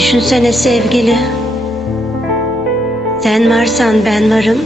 Düşünsene sevgili. Sen varsan ben varım.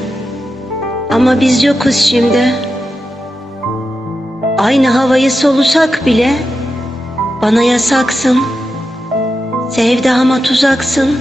Ama biz yokuz şimdi. Aynı havayı solusak bile bana yasaksın. Sevdama tuzaksın.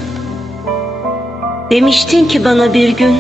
Demiştin ki bana bir gün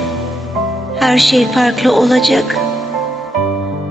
her şey farklı olacak.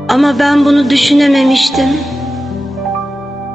Ama ben bunu düşünememiştim.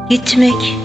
Gitmek,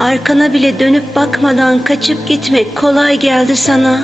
arkana bile dönüp bakmadan kaçıp gitmek kolay geldi sana.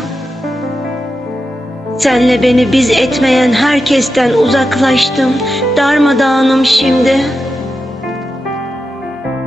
Senle beni biz etmeyen herkesten uzaklaştım. Darmadağınım şimdi.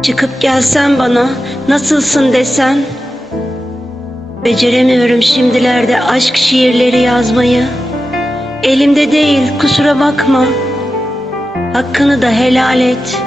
Çıkıp gelsen bana nasılsın desen. Beceremiyorum şimdilerde aşk şiirleri yazmayı. Elimde değil kusura bakma. Hakkını da helal et.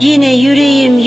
Yine yüreğim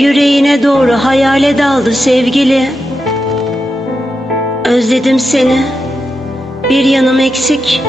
doğru hayale daldı sevgili. Özledim seni. Bir yanım eksik,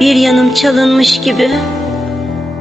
bir yanım çalınmış gibi.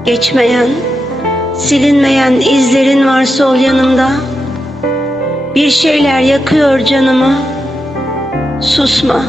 Geçmeyen, silinmeyen izlerin var sol yanımda. Bir şeyler yakıyor canımı. Susma,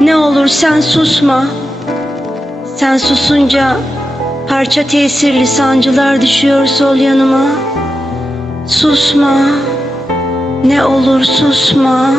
ne olur sen susma. Sen susunca parça tesirli sancılar düşüyor sol yanıma. Susma, ne olur susma.